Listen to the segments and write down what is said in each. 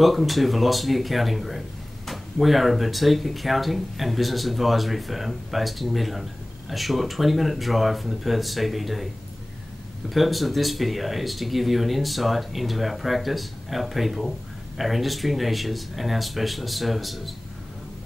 Welcome to Velocity Accounting Group. We are a boutique accounting and business advisory firm based in Midland, a short 20 minute drive from the Perth CBD. The purpose of this video is to give you an insight into our practice, our people, our industry niches and our specialist services.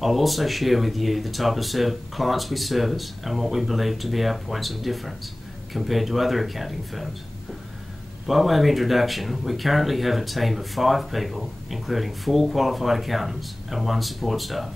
I'll also share with you the type of clients we service and what we believe to be our points of difference compared to other accounting firms. By way of introduction, we currently have a team of five people, including four qualified accountants and one support staff.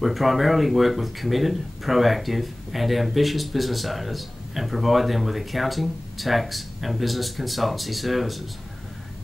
We primarily work with committed, proactive, and ambitious business owners and provide them with accounting, tax, and business consultancy services.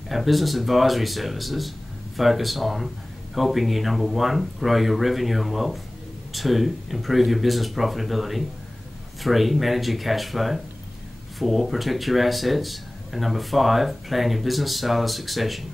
Our business advisory services focus on helping you number one, grow your revenue and wealth, two, improve your business profitability, three, manage your cash flow, four, protect your assets, and number five, plan your business sale or succession.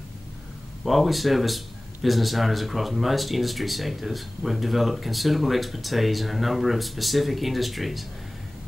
While we service business owners across most industry sectors, we've developed considerable expertise in a number of specific industries,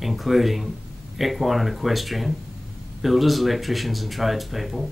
including equine and equestrian, builders, electricians and tradespeople,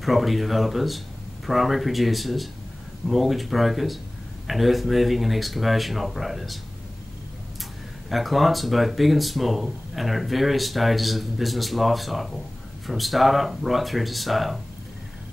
property developers, primary producers, mortgage brokers, and earth moving and excavation operators. Our clients are both big and small and are at various stages of the business life cycle from startup right through to sale.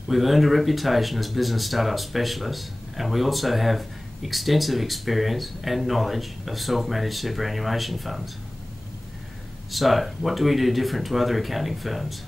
We've earned a reputation as business startup specialists and we also have extensive experience and knowledge of self-managed superannuation funds. So, what do we do different to other accounting firms?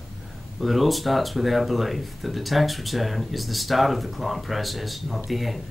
Well, it all starts with our belief that the tax return is the start of the client process, not the end.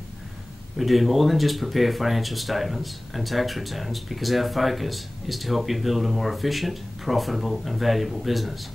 We do more than just prepare financial statements and tax returns because our focus is to help you build a more efficient, profitable and valuable business.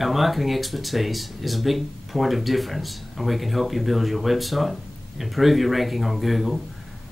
Our marketing expertise is a big point of difference and we can help you build your website, improve your ranking on Google,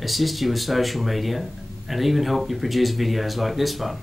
assist you with social media and even help you produce videos like this one.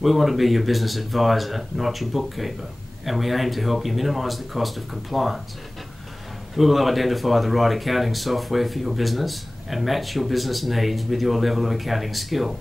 We want to be your business advisor, not your bookkeeper, and we aim to help you minimise the cost of compliance. We will identify the right accounting software for your business and match your business needs with your level of accounting skill.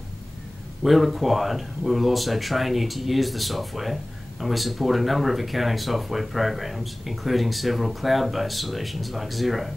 Where required, we will also train you to use the software and we support a number of accounting software programs, including several cloud-based solutions like Xero.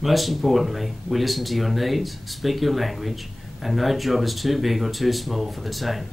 Most importantly, we listen to your needs, speak your language, and no job is too big or too small for the team.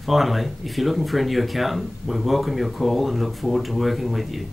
Finally, if you're looking for a new accountant, we welcome your call and look forward to working with you.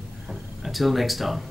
Until next time.